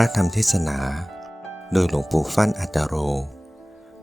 ระธรรมเทศนา โดยหลวงปู่ฟั่นอัตโร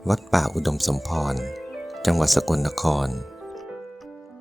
วัดป่าอุดมสมพร จังหวัดสกลนคร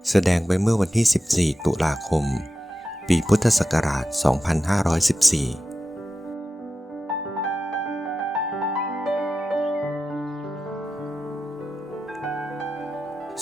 แสดงไปเมื่อวันที่ 14 ตุลาคม ปีพุทธศักราช 2514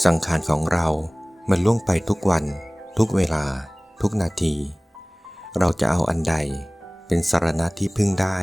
สังขารของเรา มันล่วงไปทุกวัน ทุกเวลา ทุกนาที เราจะเอาอันใด เป็นสารณะที่พึ่งได้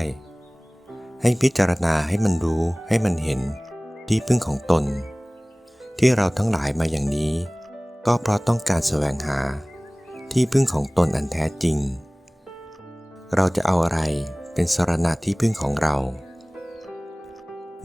ให้พิจารณาให้มันรู้ให้มันเห็นที่พึ่งของตน ที่เราทั้งหลายมาอย่างนี้ ก็เพราะต้องการแสวงหาที่พึ่งของตนอันแท้จริง เราจะเอาอะไรเป็นสารณะที่พึ่งของเรา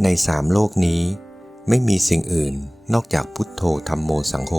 ในสามโลกนี้ไม่มีสิ่งอื่นนอกจากพุทโธธรรมโมสังโฆ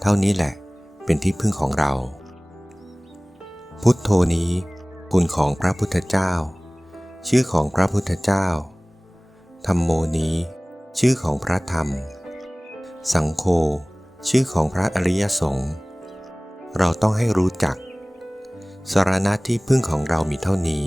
เท่านี้แหละเป็นที่พึ่งของเรา พุทโธนี้ คุณของพระพุทธเจ้า ชื่อของพระพุทธเจ้า ธรรมโมนี้ ชื่อของพระธรรม สังโฆชื่อของพระอริยสงฆ์เราต้องให้รู้จัก สารณะที่พึ่งของเรามีเท่านี้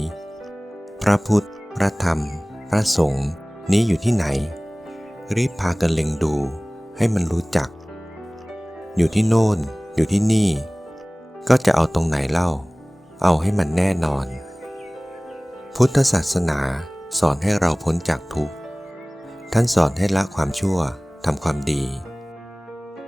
พระพุทธ พระธรรม พระสงฆ์นี้อยู่ที่ไหน รีบพากันเล็งดูให้มันรู้จัก อยู่ที่โน่น อยู่ที่นี่ ก็จะเอาตรงไหนเล่า เอาให้มันแน่นอน พุทธศาสนาสอนให้เราพ้นจากทุกข์ ท่านสอนให้ละความชั่วทำความดี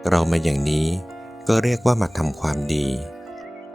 เรามาอย่างนี้ก็เรียกว่ามาทำความดี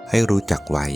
ให้รู้จักไว้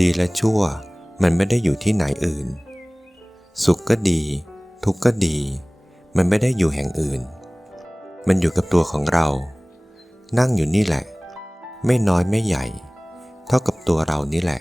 ดีและชั่วมันไม่ได้อยู่ที่ไหนอื่น สุขก็ดี ทุกข์ก็ดี มันไม่ได้อยู่แห่งอื่น มันอยู่กับตัวของเรา นั่งอยู่นี่แหละ ไม่น้อยไม่ใหญ่ เท่ากับตัวเรานี่แหละ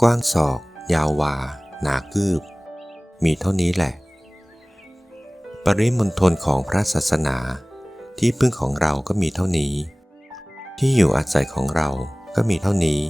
กว้างศอก ยาววา หนาคืบ มีเท่านี้แหละ ปริมณฑลของพระศาสนา ที่พึ่งของเราก็มีเท่านี้ ที่อยู่อาศัยของเราก็มีเท่านี้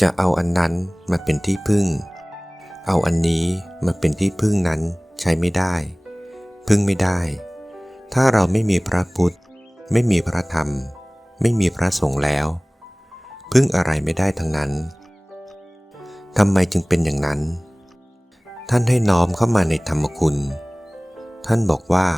จะเอาอันนั้นมาเป็นที่พึ่ง เอาอันนี้มาเป็นที่พึ่งนั้นใช้ไม่ได้ พึ่งไม่ได้ ถ้าเราไม่มีพระพุทธ ไม่มีพระธรรม ไม่มีพระสงฆ์แล้ว พึ่งอะไรไม่ได้ทั้งนั้นทำไมจึงเป็นอย่างนั้น ท่านให้น้อมเข้ามาในธรรมคุณ ท่านบอกว่า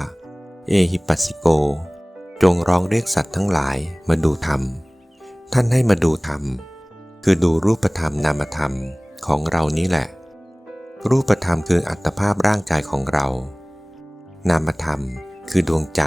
เอหิปัสสิโก จงร้องเรียกสัตว์ทั้งหลายมาดูธรรม ท่านให้มาดูธรรม คือดูรูปธรรมนามธรรมของเรานี้แหละ รูปธรรมคืออัตภาพร่างกายของเรา นามธรรมคือดวงใจ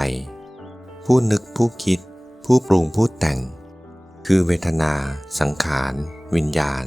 ผู้นึกผู้คิด ผู้ปรุงผู้แต่ง คือเวทนา สังขาร วิญญาณ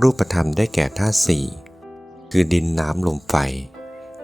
รูปธรรมได้แก่ธาตุสี่คือดินน้ำลมไฟ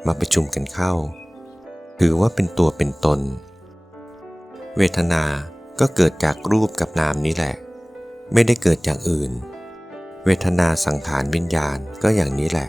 มาประชุมกันเข้า ถือว่าเป็นตัวเป็นตน เวทนาก็เกิดจากรูปกับนามนี้แหละ ไม่ได้เกิดจากอื่น เวทนาสังขารวิญญาณก็อย่างนี้แหละ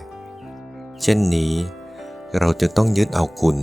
เช่นนี้ เราจะต้องยึดเอาคุณ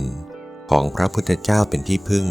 ของพระพุทธเจ้าเป็นที่พึ่ง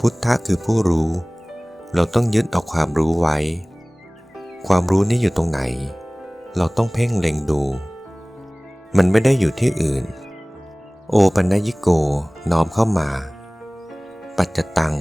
พุทธะคือผู้รู้ เราต้องยึดเอาความรู้ไว้ ความรู้นี้อยู่ตรงไหน เราต้องเพ่งเล็งดู มันไม่ได้อยู่ที่อื่น โอปัญญิโกน้อมเข้ามา ปัจจตัง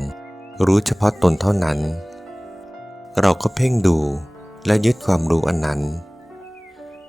รู้เฉพาะตนเท่านั้น เราก็เพ่งดูและยึดความรู้อันนั้น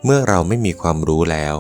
เมื่อเราไม่มีความรู้แล้ว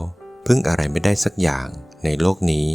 พึ่งอะไรไม่ได้สักอย่างในโลกนี้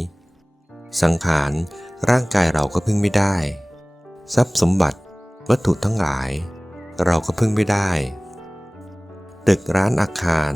สังขารร่างกายเราก็พึ่งไม่ได้ ทรัพย์สมบัติ วัตถุทั้งหลาย เราก็พึ่งไม่ได้ ตึกร้านอาคาร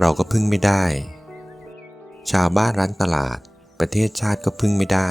เราก็พึ่งไม่ได้ ชาวบ้านร้านตลาด ประเทศชาติก็พึ่งไม่ได้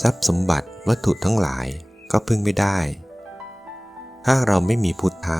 ทรัพย์สมบัติวัตถุทั้งหลายก็พึ่งไม่ได้ ถ้าเราไม่มีพุทธะ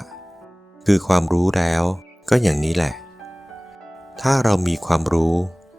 คือความรู้แล้วก็อย่างนี้แหละ ถ้าเรามีความรู้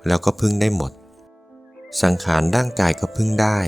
แล้วก็พึ่งได้หมด สังขารร่างกายก็พึ่งได้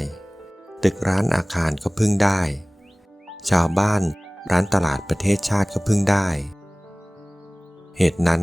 ตึกร้านอาคารก็พึ่งได้ ชาวบ้านร้านตลาดประเทศชาติก็พึ่งได้ เหตุนั้น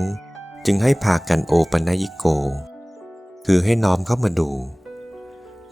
จึงให้พากันโอปัญญิโก คือให้น้อมเข้ามาดู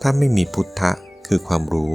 ถ้าไม่มีพุทธะคือความรู้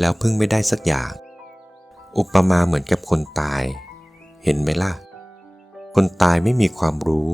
แล้วพึ่งไม่ได้สักอย่าง อุปมาเหมือนกับคนตาย เห็นไหมล่ะ คนตายไม่มีความรู้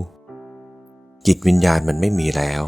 จิตวิญญาณมันไม่มีแล้ว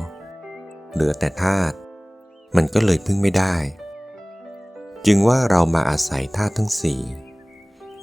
เหลือแต่ธาตุมันก็เลยพึ่งไม่ได้ จึงว่าเรามาอาศัยธาตุทั้งสี่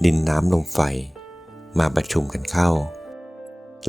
ดินน้ำลมไฟ มาประชุมกันเข้า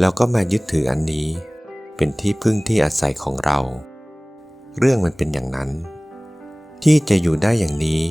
แล้วก็มายึดถืออันนี้ เป็นที่พึ่งที่อาศัยของเรา เรื่องมันเป็นอย่างนั้น ที่จะอยู่ได้อย่างนี้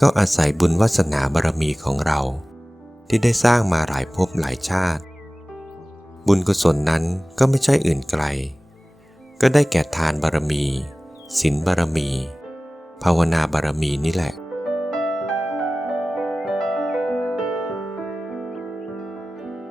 ก็อาศัยบุญวาสนาบารมีของเรา ที่ได้สร้างมาหลายภพหลายชาติ บุญกุศลนั้นก็ไม่ใช่อื่นไกล ก็ได้แก่ทานบารมีศีลบารมี ภาวนาบารมีนี่แหละ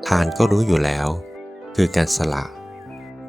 ทานก็รู้อยู่แล้ว คือการสละ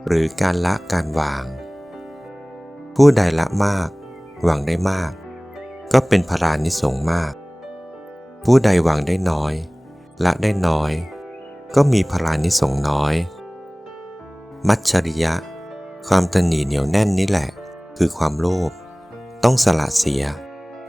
หรือการละการวาง ผู้ใดละมาก หวังได้มาก ก็เป็นพรานิสงมาก ผู้ใดหวังได้น้อย ละได้น้อย ก็มีพรานิสงน้อย มัจฉริยะ ความตนีเหนียวแน่นนี่แหละ คือความโลภ ต้องสละเสีย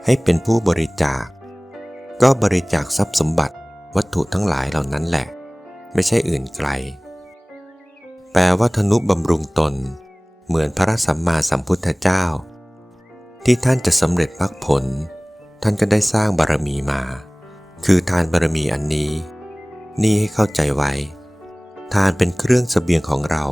ให้เป็นผู้บริจาค ก็บริจาคทรัพย์สมบัติวัตถุทั้งหลายเหล่านั้นแหละ ไม่ใช่อื่นไกล แปลว่าธนุบำรุงตน เหมือนพระสัมมาสัมพุทธเจ้า ที่ท่านจะสำเร็จมรรคผล ท่านก็ได้สร้างบารมีมา คือทานบารมีอันนี้ นี่ให้เข้าใจไว้ ทานเป็นเครื่องสเสบียงของเรา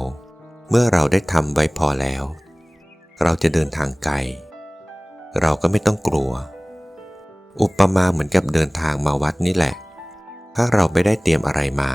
เมื่อเราได้ทำไว้พอแล้ว เราจะเดินทางไกล เราก็ไม่ต้องกลัว อุปมาเหมือนกับเดินทางมาวัดนี่แหละ ถ้าเราไม่ได้เตรียมอะไรมา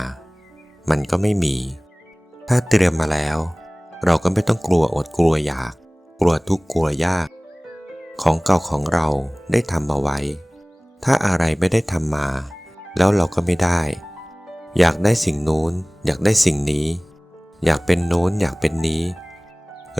มันก็ไม่มี ถ้าเตรียมมาแล้ว เราก็ไม่ต้องกลัวอดกลัวอยาก กลัวทุกข์กลัวยาก ของเก่าของเราได้ทำมาไว้ ถ้าอะไรไม่ได้ทำมา แล้วเราก็ไม่ได้ อยากได้สิ่งนู้น อยากได้สิ่งนี้ อยากเป็นโน้นอยากเป็นนี้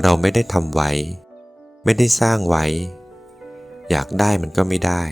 เราไม่ได้ทำไว้ ไม่ได้สร้างไว้ อยากได้มันก็ไม่ได้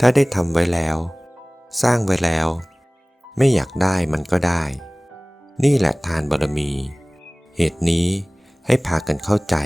ถ้าได้ทำไว้แล้ว สร้างไว้แล้ว ไม่อยากได้มันก็ได้ นี่แหละทานบารมี เหตุนี้ให้พากันเข้าใจ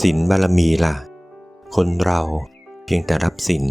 ศีลบารมีล่ะ คนเราเพียงแต่รับศีล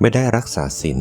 ไม่ได้รักษาศีล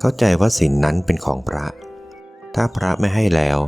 เข้าใจว่าศีลนั้นเป็นของพระ ถ้าพระไม่ให้แล้ว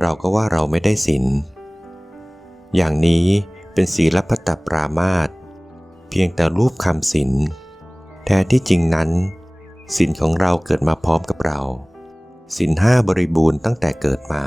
เราก็ว่าเราไม่ได้ศีล อย่างนี้เป็นศีลพัตปรามาตเพียงแต่รูปคำศีลแท้ที่จริงนั้นศีลของเราเกิดมาพร้อมกับเราศีลห้าบริบูรณ์ตั้งแต่เกิดมา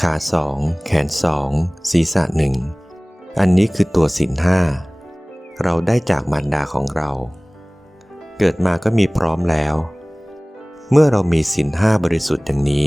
ขาสองแขนสองศีรษะหนึ่งอันนี้คือตัวศีลห้าเราได้จากมารดาของเรา เกิดมาก็มีพร้อมแล้ว เมื่อเรามีศีลห้าบริสุทธิ์อย่างนี้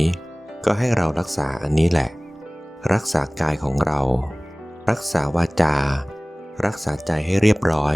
ก็ให้เรารักษาอันนี้แหละ รักษากายของเรา รักษาวาจา รักษาใจให้เรียบร้อย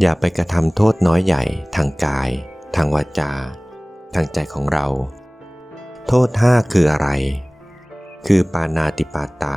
อย่าไปกระทำโทษน้อยใหญ่ทางกาย ทางวาจา ทางใจของเรา โทษห้าคืออะไร คือปานาติปาตา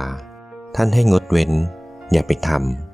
ท่านให้งดเว้น อย่าไปท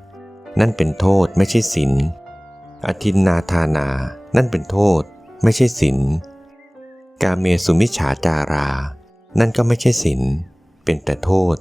ำนั่นเป็นโทษไม่ใช่ศีลอทินนาทานา นั่นเป็นโทษ ไม่ใช่ศีลกาเมสุมิฉาจารา นั่นก็ไม่ใช่ศีล เป็นแต่โทษ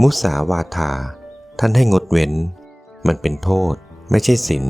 มุสาวาทา ท่านให้งดเว้น มันเป็นโทษไม่ใช่ศีล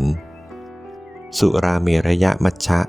สุราเมระยะมัชชะ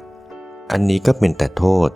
อันนี้ก็เป็นแต่โทษ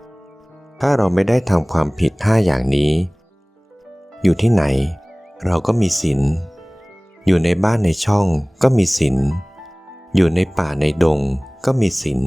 ถ้าเราไม่ได้ทำความผิดห้าอย่างนี้ อยู่ที่ไหน เราก็มีศีลอยู่ในบ้านในช่องก็มีศีลอยู่ในป่าในดงก็มีศีล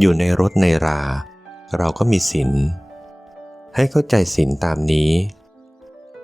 อยู่ในรถในรา เราก็มีศีลให้เข้าใจศีลตามนี้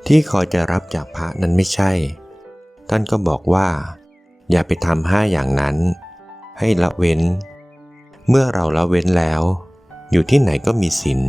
ที่คอยจะรับจากพระนั้นไม่ใช่ ท่านก็บอกว่า อย่าไปทำห้าอย่างนั้น ให้ละเว้น เมื่อเราละเว้นแล้ว อยู่ที่ไหนก็มีศีล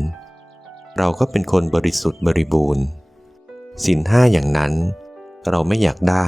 เราก็เป็นคนบริสุทธิ์บริบูรณ์ศีลห้าอย่างนั้น เราไม่อยากได้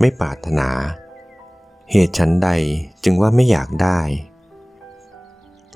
ไม่ปรารถนา เหตุฉันใดจึงว่าไม่อยากได้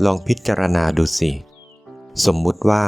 ลองพิจารณาดูสิ สมมุติว่า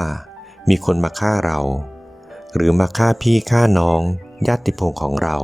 มีคนมาฆ่าเรา หรือมาฆ่าพี่ฆ่าน้อง ญาติพงของเรา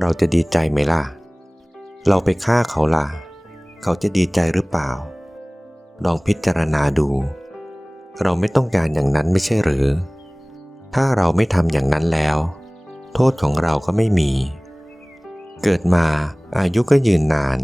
เราจะดีใจไหมล่ะ เราไปฆ่าเขาล่ะ เขาจะดีใจหรือเปล่า ลองพิจารณาดู เราไม่ต้องการอย่างนั้นไม่ใช่หรือ ถ้าเราไม่ทำอย่างนั้นแล้ว โทษของเราก็ไม่มี เกิดมาอายุก็ยืนนาน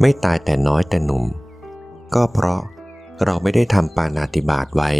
ไม่ตายแต่น้อยแต่หนุ่ม ก็เพราะเราไม่ได้ทำปานาติบาตไว้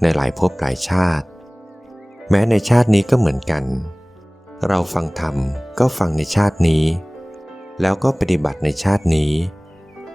ในหลายภพหลายชาติ แม้ในชาตินี้ก็เหมือนกัน เราฟังธรรมก็ฟังในชาตินี้ แล้วก็ปฏิบัติในชาตินี้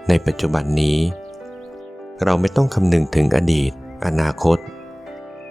ในปัจจุบันนี้ เราไม่ต้องคำนึงถึงอดีต อนาคต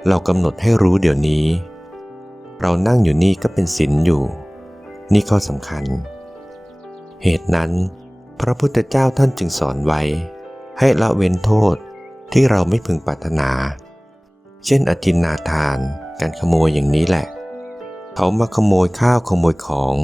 เรากำหนดให้รู้เดี๋ยวนี้ เรานั่งอยู่นี่ก็เป็นศีลอยู่ นี่ข้อสำคัญ เหตุนั้น พระพุทธเจ้าท่านจึงสอนไว้ ให้ละเว้นโทษที่เราไม่พึงปรารถนา เช่นอธินนาทาน การขโมยอย่างนี้แหละ เขามาขโมยข้าวขโมยของ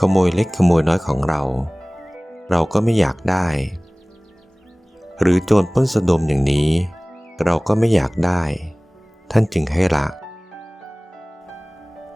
ขโมยเล็กขโมยน้อยของเรา เราก็ไม่อยากได้ หรือโจรป้นสะดมอย่างนี้ เราก็ไม่อยากได้ ท่านจึงให้ละ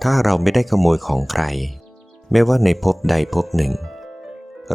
ถ้าเราไม่ได้ขโมยของใคร ไม่ว่าในภพใดภพหนึ่ง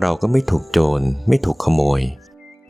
เราก็ไม่ถูกโจรไม่ถูกขโมย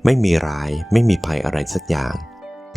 ไม่มีร้ายไม่มีภัยอะไรสักอย่าง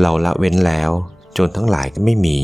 เราละเว้นแล้ว โจรทั้งหลายก็ไม่มี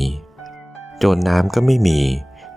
โจรน้ำก็ไม่มี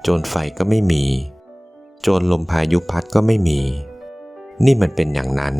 โจรไฟก็ไม่มี โจรลมพายุพัดก็ไม่มี นี่มันเป็นอย่างนั้น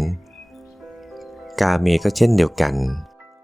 กาเมก็เช่นเดียวกัน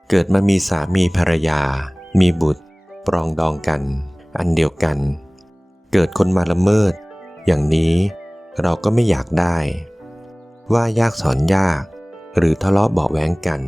เกิดมามีสามีภรรยา มีบุตร ปรองดองกัน อันเดียวกัน เกิดคนมาละเมิด อย่างนี้เราก็ไม่อยากได้ ว่ายากสอนยาก หรือทะเลาะเบาะแวงกัน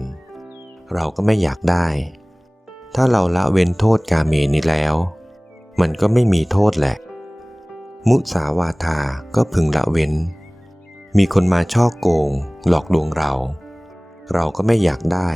เราก็ไม่อยากได้ ถ้าเราละเว้นโทษกาเมนี้แล้ว มันก็ไม่มีโทษแหละ มุสาวาทาก็พึงละเว้น มีคนมาช่อโกง หลอกลวงเรา เราก็ไม่อยากได้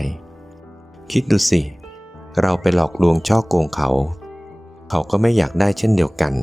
คิดดูสิ เราไปหลอกลวงช่อโกงเขา เขาก็ไม่อยากได้เช่นเดียวกัน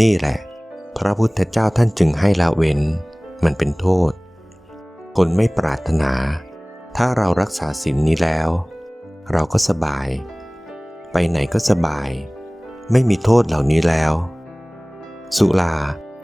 นี่แหละ พระพุทธเจ้าท่านจึงให้ละเว้น มันเป็นโทษ คนไม่ปรารถนา ถ้าเรารักษาศีลนี้แล้ว เราก็สบาย ไปไหนก็สบาย ไม่มีโทษเหล่านี้แล้ว สุรา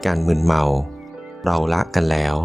การมึนเมา เราละกันแล้ว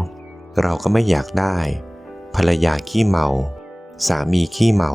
เราก็ไม่อยากได้ ภรรยาขี้เมา สามีขี้เมา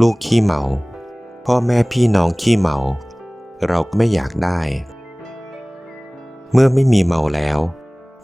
ลูกขี้เมา พ่อแม่พี่น้องขี้เมา เราก็ไม่อยากได้ เมื่อไม่มีเมาแล้ว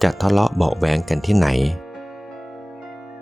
จะทะเลาะเบาะแวงกันที่ไหน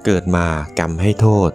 เกิดมากรรมให้โทษ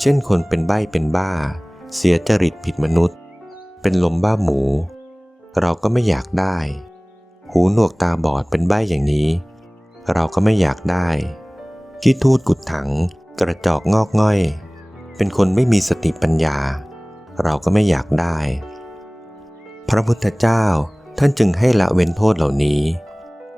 เช่นคนเป็นใบ้เป็นบ้า เสียจริตผิดมนุษย์ เป็นลมบ้าหมู เราก็ไม่อยากได้ หูหนวกตาบอดเป็นใบ้อย่างนี้ เราก็ไม่อยากได้ขี้ทูดกุดถัง กระจอกงอกง่อย เป็นคนไม่มีสติปัญญา เราก็ไม่อยากได้ พระพุทธเจ้าท่านจึงให้ละเว้นโทษเหล่านี้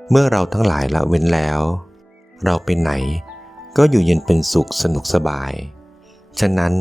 เมื่อเราทั้งหลายละเว้นแล้ว เราไปไหนก็อยู่เย็นเป็นสุขสนุกสบาย ฉะนั้น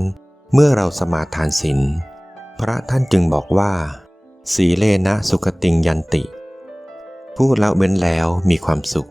เมื่อเราสมาทานศีล พระท่านจึงบอกว่า สีเลนะสุขติงยันติ ผู้ละเว้นแล้วมีความสุข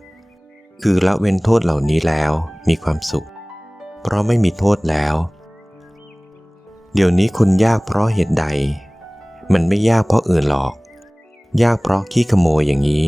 คือละเว้นโทษเหล่านี้แล้วมีความสุข เพราะไม่มีโทษแล้ว เดี๋ยวนี้คนยากเพราะเหตุใด มันไม่ยากเพราะอื่นหรอก ยากเพราะขี้ขโมยอย่างนี้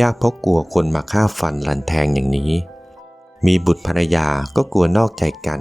ยากเพราะกลัวคนมาฆ่าฟันลันแทงอย่างนี้ มีบุตรภรรยาก็กลัวนอกใจกัน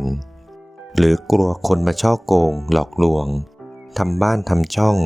หรือกลัวคนมาช่อโกงหลอกลวง ทำบ้านทำช่อง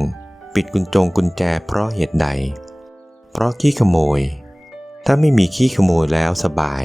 ปิดกุญจงกุญแจเพราะเหตุใด เพราะขี้ขโมย ถ้าไม่มีขี้ขโมยแล้วสบาย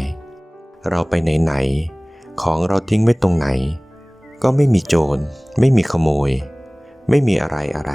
เราไปไหนๆของเราทิ้งไว้ตรงไหน ก็ไม่มีโจร ไม่มีขโมย ไม่มีอะไรอะไร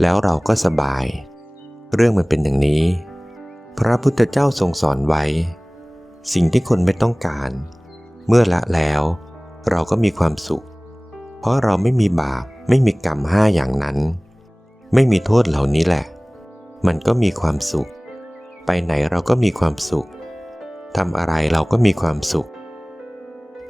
แล้วเราก็สบาย เรื่องมันเป็นอย่างนี้ พระพุทธเจ้าทรงสอนไว้ สิ่งที่คนไม่ต้องการ เมื่อละแล้ว เราก็มีความสุข เพราะเราไม่มีบาป ไม่มีกรรมห้าอย่างนั้น ไม่มีโทษเหล่านี้แหละ มันก็มีความสุข ไปไหนเราก็มีความสุขทำอะไรเราก็มีความสุข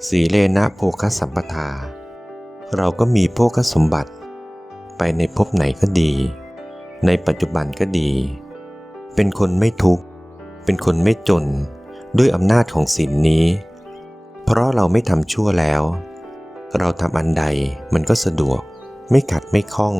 สีเลนะโภคสัมปทา เราก็มีโภคสมบัติ ไปในภพไหนก็ดี ในปัจจุบันก็ดี เป็นคนไม่ทุกข์ เป็นคนไม่จน ด้วยอำนาจของศีลนี้ เพราะเราไม่ทำชั่วแล้ว เราทำอันใดมันก็สะดวก ไม่ขัดไม่ข้อง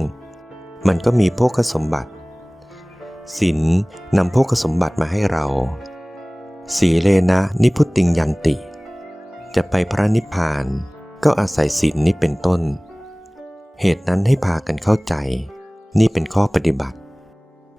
มันก็มีโภคสมบัติศีลนำโภคสมบัติมาให้เรา สีเลนะนิพุตติงยันติ จะไปพระนิพพานก็อาศัยศีลนี้เป็นต้น เหตุนั้นให้พากันเข้าใจ นี่เป็นข้อปฏิบัติ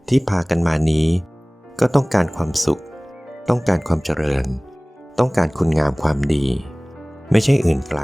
ที่พากันมานี้ ก็ต้องการความสุข ต้องการความเจริญ ต้องการคุณงามความดี ไม่ใช่อื่นไกล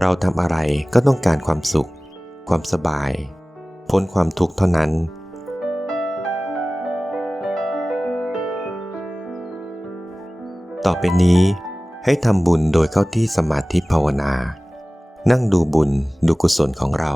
เราทำอะไรก็ต้องการความสุข ความสบาย พ้นความทุกข์เท่านั้น ต่อไปนี้ให้ทำบุญโดยเข้าที่สมาธิภาวนา นั่งดูบุญดูกุศลของเรา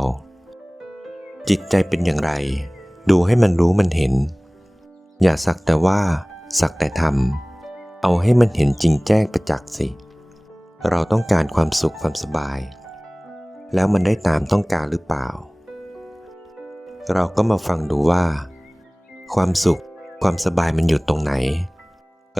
จิตใจเป็นอย่างไร ดูให้มันรู้มันเห็น อย่าสักแต่ว่า สักแต่ทำเอาให้มันเห็นจริงแจ้งประจักษ์สิ เราต้องการความสุขความสบาย แล้วมันได้ตามต้องการหรือเปล่า เราก็มาฟังดูว่า ความสุขความสบายมันอยู่ตรงไหน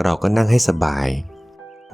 เราก็นั่งให้สบาย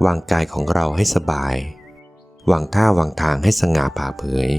วางกายของเราให้สบาย วางท่าวางทางให้สง่าผ่าเผย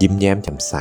ยิ้มแย้มแจ่มใส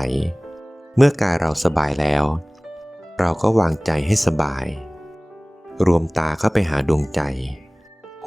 เมื่อกายเราสบายแล้ว เราก็วางใจให้สบาย รวมตาเข้าไปหาดวงใจ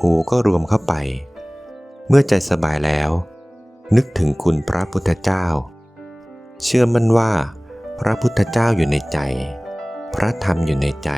หูก็รวมเข้าไป เมื่อใจสบายแล้ว นึกถึงคุณพระพุทธเจ้า เชื่อมั่นว่า พระพุทธเจ้าอยู่ในใจ พระธรรมอยู่ในใจ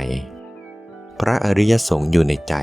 พระอริยสงฆ์อยู่ในใจ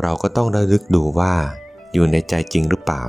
เราก็ต้องระลึกดูว่า อยู่ในใจจริงหรือเปล่า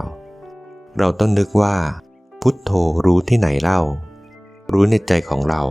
เราต้องนึกว่า พุทโธรู้ที่ไหนเล่า รู้ในใจของเรา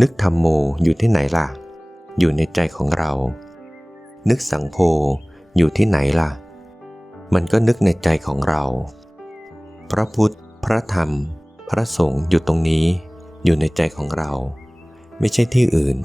นึกธรรมโมอยู่ที่ไหนล่ะ อยู่ในใจของเรา นึกสังโฆอยู่ที่ไหนล่ะ มันก็นึกในใจของเรา พระพุทธ พระธรรม พระสงฆ์อยู่ตรงนี้ อยู่ในใจของเรา ไม่ใช่ที่อื่น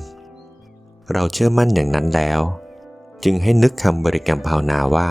เราเชื่อมั่นอย่างนั้นแล้ว จึงให้นึกคำบริกรรมภาวนาว่า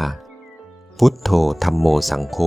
พุทโธธรรมโมสังโฆ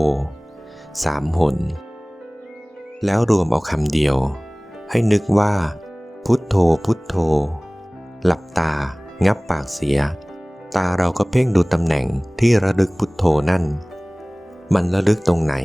สามหน แล้วรวมเอาคำเดียว ให้นึกว่า พุทโธพุทโธ หลับตา งับปากเสีย ตาเราก็เพ่งดูตำแหน่งที่ระลึกพุทโธนั่น มันระลึกตรงไหน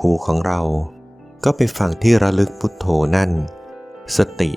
หูของเรา ก็ไปฟังที่ระลึกพุทโธนั่น สติ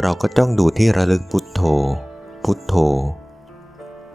เราก็จ้องดูที่ระลึกพุทโธ พุทโธ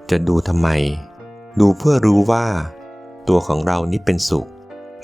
จะดูทำไม ดูเพื่อรู้ว่า ตัวของเรานี้เป็นสุข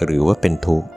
หรือว่าเป็นทุกข์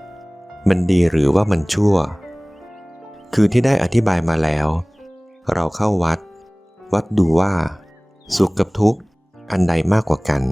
มันดีหรือว่ามันชั่ว คือที่ได้อธิบายมาแล้ว เราเข้าวัด วัดดูว่า สุขกับทุกข์อันใดมากกว่ากัน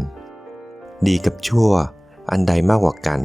ดีกับชั่วอันใดมากกว่ากัน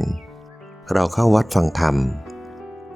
เราเข้าวัดฟังธรรม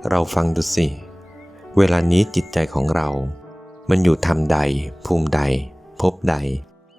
เราฟังดูสิ เวลานี้จิตใจของเรา มันอยู่ธรรมใด ภูมิใด พบใด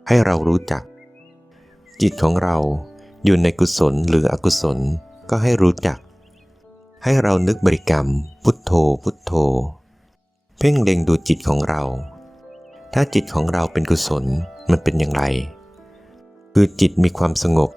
ให้เรารู้จัก จิตของเราอยู่ในกุศลหรืออกุศลก็ให้รู้จัก ให้เรานึกบริกรรม พุทโธพุทโธ เพ่งเล็งดูจิตของเรา ถ้าจิตของเราเป็นกุศลมันเป็นอย่างไร คือจิตมีความสงบ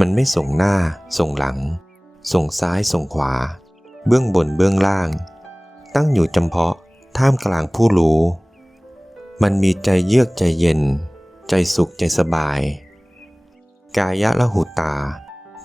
มันไม่ส่งหน้าส่งหลัง ส่งซ้ายส่งขวา เบื้องบนเบื้องล่าง ตั้งอยู่จำเพาะท่ามกลางผู้รู้ มันมีใจเยือกใจเย็น ใจสุขใจสบาย กายะละหุตา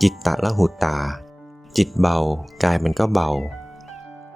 จิตตะละหุตา จิตเบา กายมันก็เบา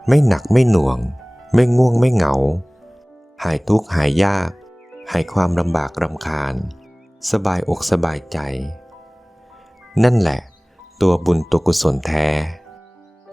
ไม่หนักไม่หน่วง ไม่ง่วงไม่เหงา หายทุกข์หายยาก หายความลำบากรำคาญ สบายอกสบายใจ นั่นแหละ ตัวบุญตัวกุศลแท้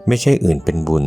ไม่ใช่อื่นเป็นบุญ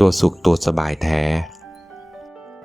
ตัวสุขตัวสบายแท้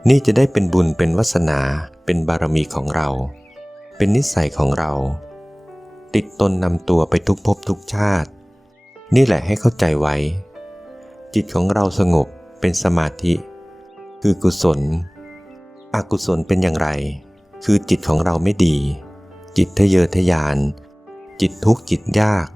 นี่จะได้เป็นบุญเป็นวาสนาเป็นบารมีของเรา เป็นนิสัยของเรา ติดตนนำตัวไปทุกภพทุกชาติ นี่แหละให้เข้าใจไว้ จิตของเราสงบเป็นสมาธิ คือกุศล อกุศลเป็นอย่างไร คือจิตของเราไม่ดี จิตทะเยอทะยาน จิตทุกข์จิตยาก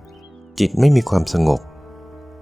จิตไม่มีความสงบ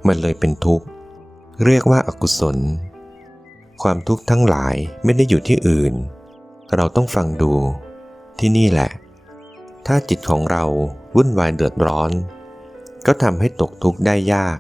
มันเลยเป็นทุกข์ เรียกว่าอากุศล ความทุกข์ทั้งหลายไม่ได้อยู่ที่อื่น เราต้องฟังดู ที่นี่แหละ ถ้าจิตของเราวุ่นวายเดือดร้อน ก็ทำให้ตกทุกข์ได้ยาก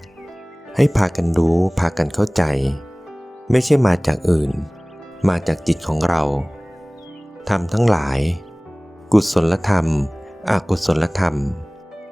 ให้พากันรู้พากันเข้าใจ ไม่ใช่มาจากอื่น มาจากจิตของเราทำทั้งหลาย กุศลธรรมอกุศลธรรม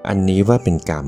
อันนี้ว่าเป็นกรรม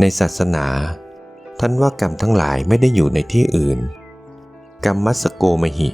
ในศาสนา ท่านว่ากรรมทั้งหลายไม่ได้อยู่ในที่อื่น กรรมมัสโกมหิ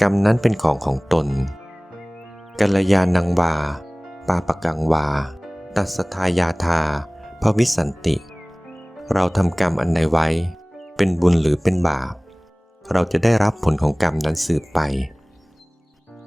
กรรมนั้นเป็นของของตนกัลยาณังวา ปาปกังวา ตัสทายาธาพระวิสันติ เราทำกรรมอันใดไว้ เป็นบุญหรือเป็นบาป เราจะได้รับผลของกรรมนั้นสืบไป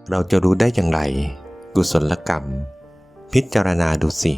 เราจะรู้ได้อย่างไร กุศลกรรม พิจารณาดูสิ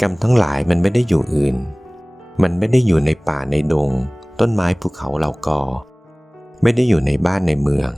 กรรมทั้งหลายมันไม่ได้อยู่อื่น มันไม่ได้อยู่ในป่าในดง ต้นไม้ภูเขาเหล่ากอ ไม่ได้อยู่ในบ้านในเมือง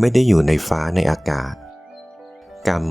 ไม่ได้อยู่ในฟ้าในอากาศ กรรม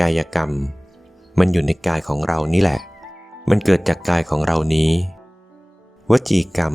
กายกรรม มันอยู่ในกายของเรานี่แหละ มันเกิดจากกายของเรานี้ วจีกรรม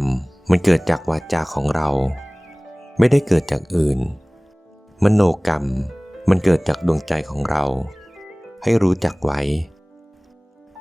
มันเกิดจากวาจาของเรา ไม่ได้เกิดจากอื่น มโนกรรมมันเกิดจากดวงใจของเรา ให้รู้จักไว้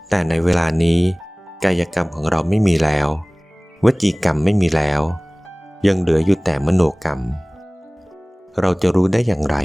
แต่ในเวลานี้ กายกรรมของเราไม่มีแล้ว วจีกรรมไม่มีแล้ว ยังเหลืออยู่แต่มโนกรรม เราจะรู้ได้อย่างไร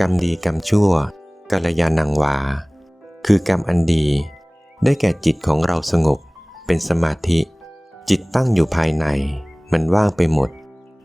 กรรมดีกรรมชั่วกัลยาณังวา คือกรรมอันดี ได้แก่จิตของเราสงบ เป็นสมาธิ จิตตั้งอยู่ภายใน มันว่างไปหมด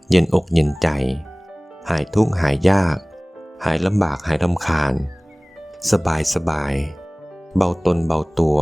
เย็นอกเย็นใจ หายทุกข์หายยาก หายลำบากหายลำคาญ สบายสบาย เบาตนเบาตัว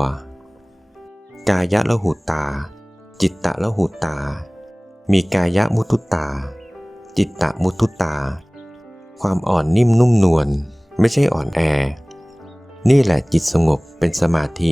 กายะละหูตา จิตตะละหูตา มีกายะมุทุตา จิตตะมุทุตา ความอ่อนนิ่มนุ่มนวลไม่ใช่อ่อนแอ นี่แหละจิตสงบเป็นสมาธิ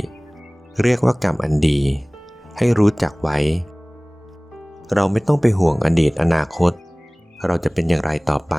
เรียกว่ากรรมอันดี ให้รู้จักไว้ เราไม่ต้องไปห่วงอดีตอนาคต เราจะเป็นอย่างไรต่อไป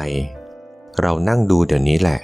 เรานั่งดูเดี๋ยวนี้แหละ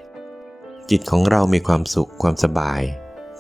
จิตของเรามีความสุขความสบาย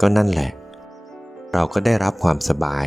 ก็นั่นแหละ เราก็ได้รับความสบาย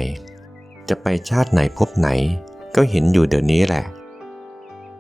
จะไปชาติไหนพบไหน ก็เห็นอยู่เดี๋ยวนี้แหละ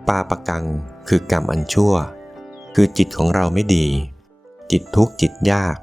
ปาปะกังคือกรรมอันชั่ว คือจิตของเราไม่ดี จิตทุกข์จิตยาก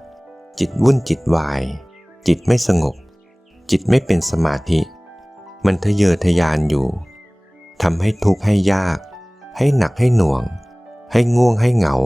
จิตวุ่นจิตวาย จิตไม่สงบ จิตไม่เป็นสมาธิ มันทะเยอทะยานอยู่ทำให้ทุกข์ให้ยาก ให้หนักให้หน่วง ให้ง่วงให้เหงา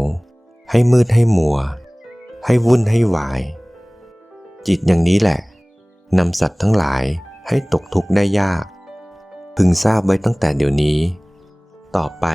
ให้มืดให้มัว ให้วุ่นให้วาย จิตอย่างนี้แหละนำสัตว์ทั้งหลายให้ตกทุกข์ได้ยาก พึงทราบไว้ตั้งแต่เดี๋ยวนี้ ต่อไป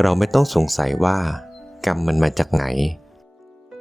เราไม่ต้องสงสัยว่า กรรมมันมาจากไหน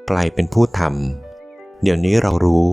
ใครเป็นผู้ทำเดี๋ยวนี้เรารู้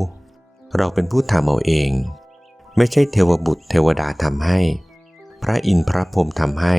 เราเป็นผู้ทำเอาเอง ไม่ใช่เทวบุตรเทวดาทำให้ พระอินทร์พระพรหมทำให้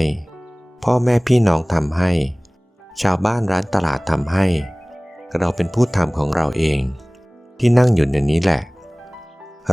พ่อแม่พี่น้องทำให้ ชาวบ้านร้านตลาดทำให้ เราเป็นผู้ทำของเราเอง ที่นั่งอยู่ในนี้แหละ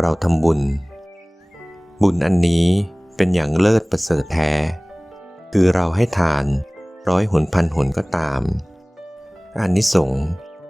เราทำบุญ บุญอันนี้เป็นอย่างเลิศประเสริฐแท้ คือเราให้ทานร้อยหนพันหนก็ตามอานิสงส์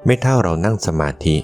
ไม่เท่าเรานั่งสมาธิ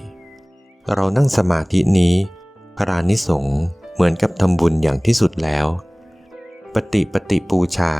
เรานั่งสมาธินี้พระานิสงส์เหมือนกับทำบุญอย่างที่สุดแล้ว ปฏิปฏิปูชา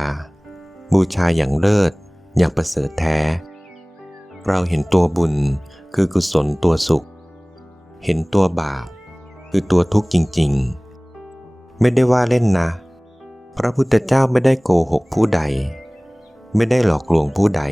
บูชาอย่างเลิศ อย่างประเสริฐแท้ เราเห็นตัวบุญคือกุศลตัวสุข เห็นตัวบาปคือตัวทุกข์จริงๆ ไม่ได้ว่าเล่นนะ พระพุทธเจ้าไม่ได้โกหกผู้ใด ไม่ได้หลอกลวงผู้ใด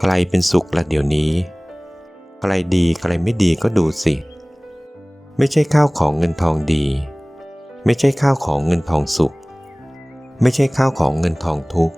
ใครเป็นสุขละเดี๋ยวนี้ ใครดีใครไม่ดีก็ดูสิ ไม่ใช่ข้าวของเงินทองดี ไม่ใช่ข้าวของเงินทองสุข ไม่ใช่ข้าวของเงินทองทุกข์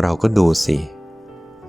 เราก็ดูสิ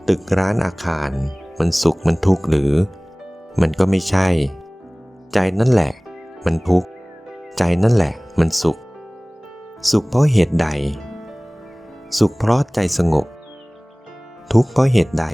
ตึกร้านอาคาร มันสุขมันทุกข์หรือ มันก็ไม่ใช่ ใจนั่นแหละ มันทุกข์ ใจนั่นแหละ มันสุข สุขเพราะเหตุใด สุขเพราะใจสงบ ทุกข์เพราะเหตุใด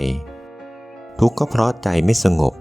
ทุกข์ก็เพราะใจไม่สงบ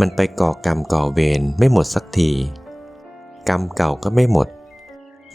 มันไปก่อกรรมก่อเวรไม่หมดสักที กรรมเก่าก็ไม่หมด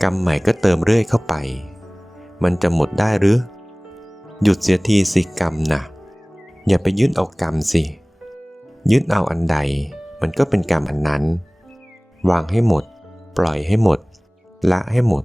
กรรมใหม่ก็เติมเรื่อยเข้าไป มันจะหมดได้หรือ หยุดเสียทีสิกรรมนะอย่าไปยึดเอากรรมสิ ยึดเอาอันใด มันก็เป็นกรรมอันนั้น วางให้หมด ปล่อยให้หมด ละให้หมด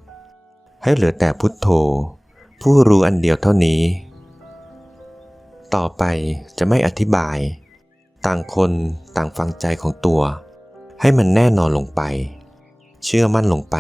ให้เหลือแต่พุทโธ ผู้รู้อันเดียวเท่านี้ ต่อไปจะไม่อธิบาย ต่างคนต่างฟังใจของตัว ให้มันแน่นอนลงไป เชื่อมั่นลงไป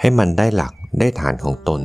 ให้มันได้หลักได้ฐานของตน